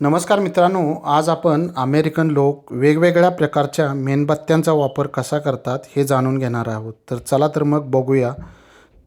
नमस्कार मित्रांनो आज आपण अमेरिकन लोक वेगवेगळ्या प्रकारच्या मेणबत्त्यांचा वापर कसा करतात हे जाणून घेणार आहोत. तर चला तर मग बघूया.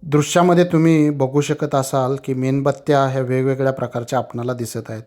दृश्यामध्ये तुम्ही बघू शकत असाल की मेणबत्त्या ह्या वेगवेगळ्या प्रकारच्या आपणाला दिसत आहेत.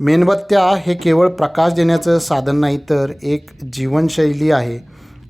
मेणबत्त्या हे केवळ प्रकाश देण्याचं साधन नाही तर एक जीवनशैली आहे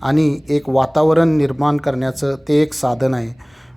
आणि एक वातावरण निर्माण करण्याचं ते एक साधन आहे.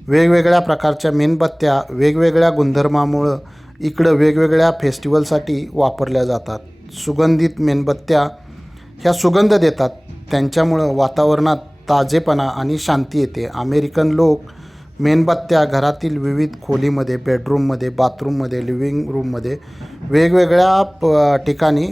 वेगवेगळ्या प्रकारच्या मेणबत्त्या वेगवेगळ्या गुणधर्मामुळं इकडं वेगवेगळ्या फेस्टिवलसाठी वापरल्या जातात. सुगंधित मेणबत्त्या ह्या सुगंध देतात. त्यांच्यामुळं वातावरणात ताजेपणा आणि शांती येते. अमेरिकन लोक मेणबत्त्या घरातील विविध खोलीमध्ये बेडरूममध्ये बाथरूममध्ये लिव्हिंग रूममध्ये वेगवेगळ्या प ठिकाणी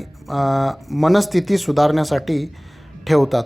मनस्थिती सुधारण्यासाठी ठेवतात.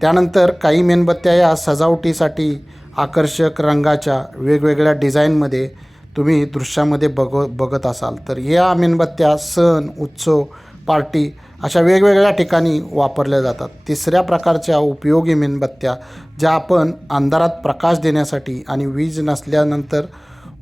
त्यानंतर काही मेणबत्त्या या सजावटीसाठी आकर्षक रंगाच्या वेगवेगळ्या डिझाईनमध्ये तुम्ही दृश्यामध्ये बघ बघत असाल तर या मेणबत्त्या सण उत्सव पार्टी अशा वेगवेगळ्या ठिकाणी वापरल्या जातात. तिसऱ्या प्रकारच्या उपयोगी मेणबत्त्या ज्या आपण अंधारात प्रकाश देण्यासाठी आणि वीज नसल्यानंतर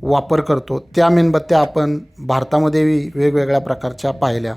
वापर करतो त्या मेणबत्त्या आपण भारतामध्येही वेगवेगळ्या प्रकारच्या पाहिल्या.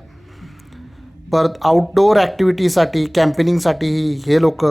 परत आउटडोअर ॲक्टिव्हिटीसाठी कॅम्पेनिंगसाठीही हे लोक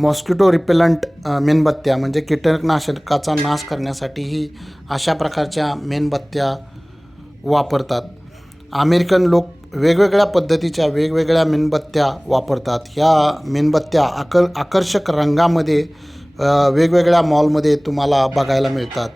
मॉस्किटो रिपेलंट मेणबत्त्या म्हणजे कीटकनाशकाचा नाश करण्यासाठीही अशा प्रकारच्या मेणबत्त्या वापरतात. अमेरिकन लोक वेगवेगळ्या पद्धतीच्या वेगवेगळ्या मेणबत्त्या वापरतात. ह्या मेणबत्त्या आकर आकर्षक रंगामध्ये वेगवेगळ्या मॉलमध्ये तुम्हाला बघायला मिळतात.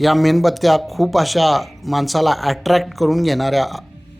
या मेणबत्त्या खूप अशा माणसाला ॲट्रॅक्ट करून घेणाऱ्या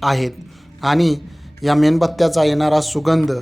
आहेत. आणि या मेणबत्त्याचा येणारा सुगंध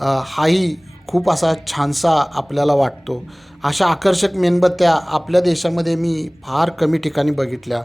हाही खूप असा छानसा आपल्याला वाटतो. अशा आकर्षक मेणबत्त्या आपल्या देशामध्ये मी फार कमी ठिकाणी बघितल्या.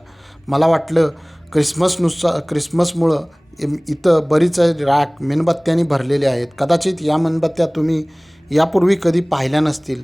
मला वाटलं क्रिसमसनुसार क्रिसमसमुळं इथं बरीच रॅक मेणबत्त्यांनी भरलेले आहेत. कदाचित या मेणबत्त्या तुम्ही यापूर्वी कधी पाहिल्या नसतील.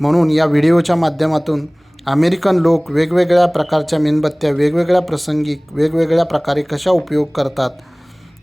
म्हणून या व्हिडिओच्या माध्यमातून अमेरिकन लोक वेगवेगळ्या प्रकारच्या मेणबत्त्या वेगवेगळ्या प्रसंगी वेगवेगळ्या प्रकारे कशा उपयोग करतात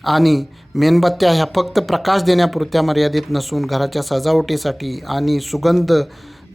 आणि मेणबत्त्या ह्या फक्त प्रकाश देण्यापुरत्या मर्यादित नसून घराच्या सजावटीसाठी आणि सुगंध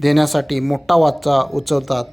देण्यासाठी मोठा वाचा उचलतात.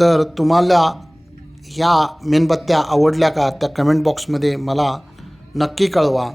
तर तुम्हाला ह्या मेणबत्त्या आवडल्या का? त्या कमेंट बॉक्समध्ये मला नक्की कळवा.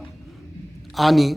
आणि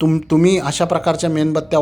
तुम तुम्ही अशा प्रकारच्या मेणबत्त्या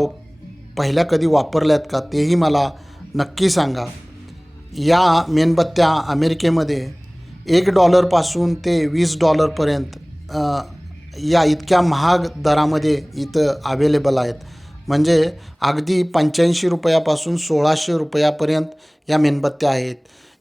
पहिल्या कधी वापरल्यात का? तेही मला नक्की सांगा. या मेणबत्त्या अमेरिकेमध्ये एक डॉलरपासून ते वीस डॉलरपर्यंत या इतक्या महाग दरामध्ये इथं अवेलेबल आहेत. म्हणजे अगदी पंच्याऐंशी रुपयापासून सोळाशे रुपयापर्यंत या मेणबत्त्या आहेत.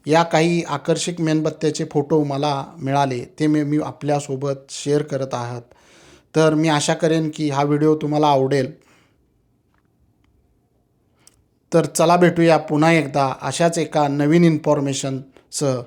या काही आकर्षक मेणबत्त्याचे फोटो मला मिळाले ते मी मी आपल्यासोबत शेअर करत आहात. तर मी आशा करेन की हा व्हिडिओ तुम्हाला आवडेल. तर चला भेटूया पुन्हा एकदा अशाच एका नवीन इन्फॉर्मेशनसह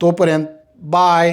तोपर्यंत बाय